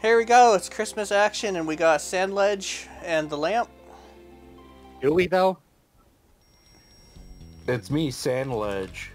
Here we go. It's Christmas action, and we got Sand Ledge and the lamp. Do we though? It's me, Sand Ledge.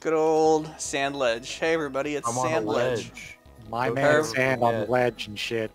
Good old Sand Ledge. Hey everybody, it's I'm on Sand a Ledge. ledge. My Okay. man sand on the ledge and shit.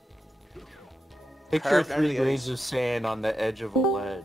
Picture Perfect. three Everything grains of sand on the edge of a ledge.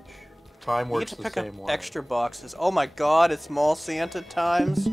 Time works You works get to the pick up way. extra boxes. Oh my god, it's Mall Santa times.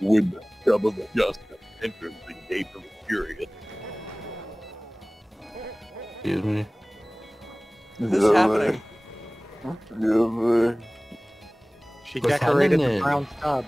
When the tub of justice enters the gate of fury. Excuse me. This is happening. She What's decorated the happening? brown stub.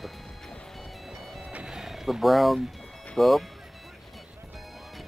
The brown sub?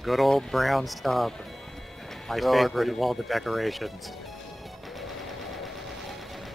Good old brown stub. My Oh, favorite of all the decorations.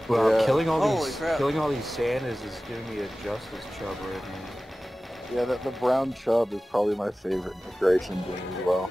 Well, Yeah. killing all Holy these crap. killing all these Santas is giving me a justice chub right now. Yeah, the, the brown chub is probably my favorite decoration game as well.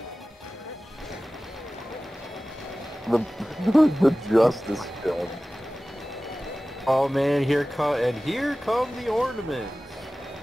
The, the justice chub. Oh man, here come and here come the ornaments.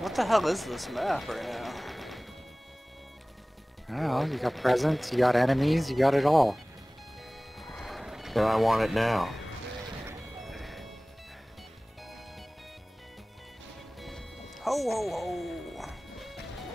What the hell is this map right now? I don't know, you got presents, you got enemies, you got it all. And I want it now. Ho ho ho!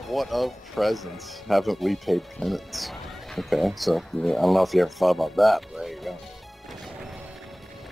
What of presents haven't we paid penance? Okay, so yeah, I don't know if you ever thought about that, but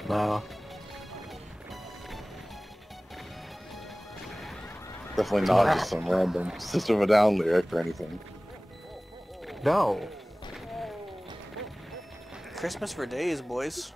there you go. No. Definitely not just some random System of a Down lyric or anything. No. Christmas for days, boys.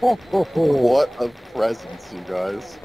What a presence, you guys?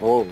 Oh,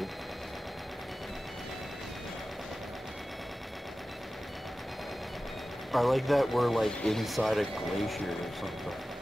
I like that we're like inside a glacier or something.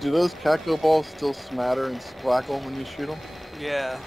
Do those Cacto balls still smatter and splackle when you shoot them? Yeah.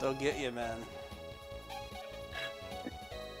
They'll get you, man.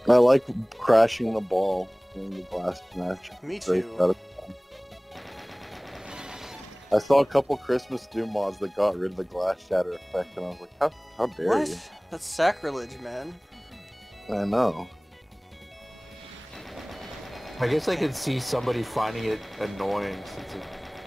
I like crashing the ball in the blast match. Me too. I saw a couple Christmas Doom mods that got rid of the glass shatter effect, and I was like, how, how dare What? That's sacrilege, man. You? I know. I guess I could see somebody finding it annoying since it,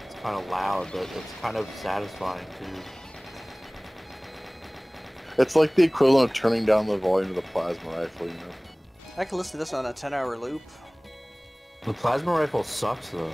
it's kind of loud, but it's kind of satisfying too. It's like the equivalent of turning down the volume of the plasma rifle, you know? I could listen to this on a 10 hour loop. The plasma rifle sucks though.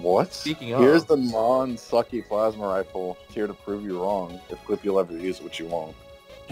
What? Speaking of- Here's the non-sucky plasma rifle here to prove you wrong, if Clippy will ever use it, which you won't.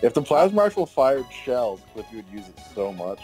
If the plasma rifle fired shells, Clippy would use it so much.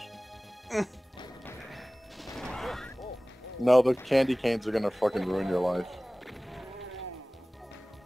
no, the candy canes are gonna fucking ruin your life.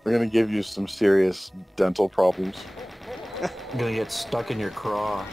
They're gonna give you some serious dental problems. I'm gonna get stuck in your craw.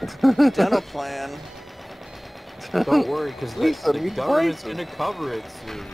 Dental plan. Don't worry, because the, the government's braces. gonna cover it soon.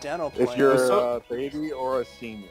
Dental plan. If you're So- a baby or a senior.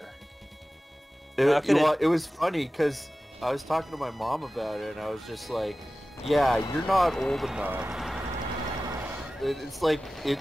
It, How could you know, it- was funny because I was talking to my mom about it, and I was just like, "Yeah, you're not old enough." It, it's like it.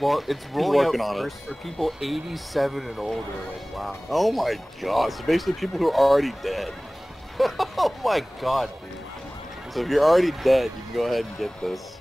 Well, it's rolling out working on it. first for people 87 and older. Like, wow. Oh my god, so basically people who are already dead. oh my god, dude. So if you're already dead, you can go ahead and get this.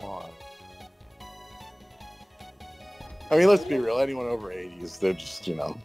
Come on. I mean, let's be real. Anyone over 80s, they're just, you know,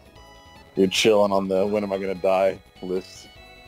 you're chilling on the when am I gonna die list.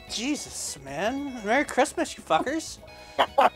Jesus, man. Merry Christmas, you fuckers.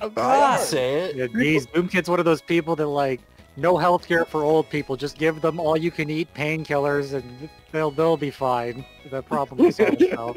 Oh, I God. didn't say it. Yeah, geez, DoomKid's one of those people that like no health care for old people. Just give them all you can eat painkillers and they'll they'll be fine. The problem will solve itself.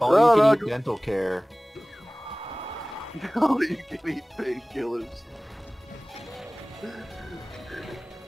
All No, you no, can eat dental care. All you can eat painkillers.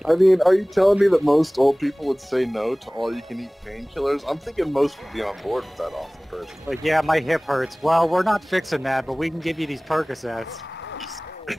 I mean, are you telling me that most old people would say no to all you can eat painkillers? I'm thinking most would be on board with that awful person. Like, yeah, my hip hurts. Well, we're not fixing that, but we can give you these Percocets.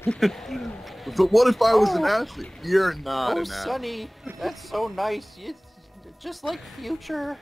But what if I was an Oh. athlete? You're not Oh, an athlete. Sonny, that's so nice. It's just like future.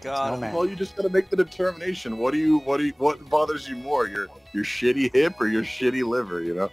God. Snowman. Well, you just gotta make the determination. What do you, what do you, what bothers you more? Your your shitty hip or your shitty liver? You know.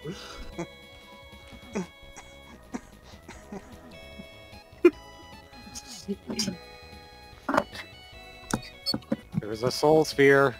There's a soul sphere.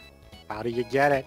How do you get it?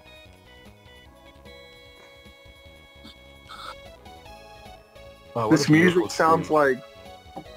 Oh, This music sounds like.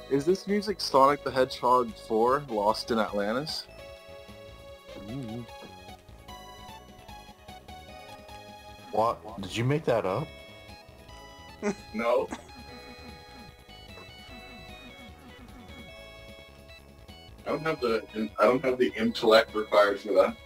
Is this music Sonic the Hedgehog 4 Lost in Atlantis? What? Did you make that up? No. I don't have the I don't have the intellect required for that.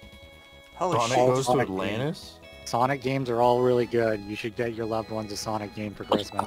Holy Sonic shit. goes to Sonic game. Atlantis? Sonic games are all really good. You should get your loved ones a Sonic game for Christmas.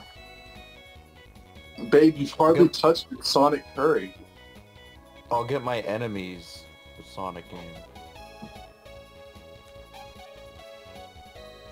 Babe, you've hardly Yep. touched Sonic Curry. I'll get my enemies a Sonic game.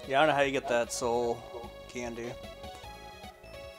Yeah, I don't know how you get that soul candy.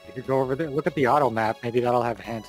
You could go over there, look at the auto map. Maybe that'll have a hint.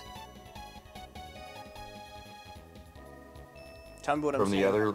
Tell me what I'm From the seeing. other,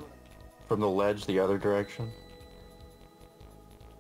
from the ledge, the other direction.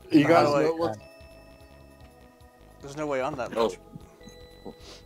You guys By the know what? There's no way on that Oh, ledge.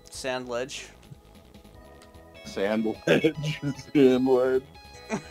Sand ledge. sand ledge. sand ledge.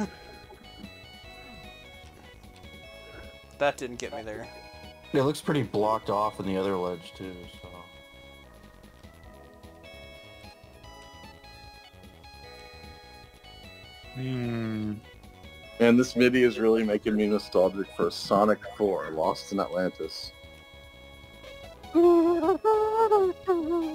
That didn't get me there. It looks pretty blocked off in the other ledge too. So Hmm. And this MIDI is really making me nostalgic for Sonic 4 Lost in Atlantis. Yeah.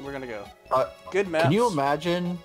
We're gonna go. Uh, Good maps. Can you imagine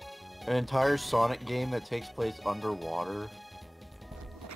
an entire Sonic game that takes place underwater?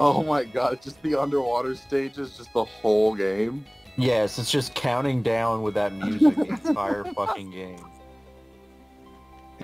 Oh my god, just the underwater stages, just the whole game. Yes, it's just counting down with that music the entire fucking game.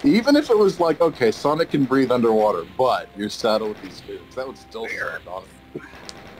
Even if it was like, okay, Sonic can breathe underwater, but you're saddled with these dudes, that would still sound awesome.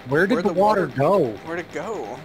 Where did Where'd the, the water, water- go? Where'd it go?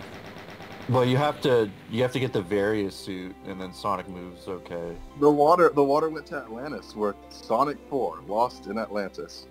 Well, you have to you have to get the Various suit, and then Sonic moves. Okay. The water, the water went to Atlantis, where Sonic 4 Lost in Atlantis.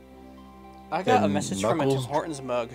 I got a And message from a Tim Knuckles- Hortons mug.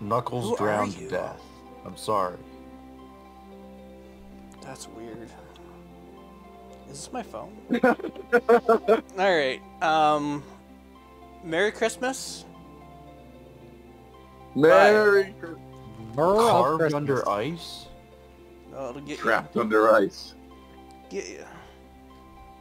Knuckles Who drowned to death. I'm sorry. That's weird. Is this my phone? Alright. Um Merry Christmas. Merry Myrrh of Carved Christmas. under ice. Oh, it'll get Trapped under ice. Get you.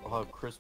I'll have Chris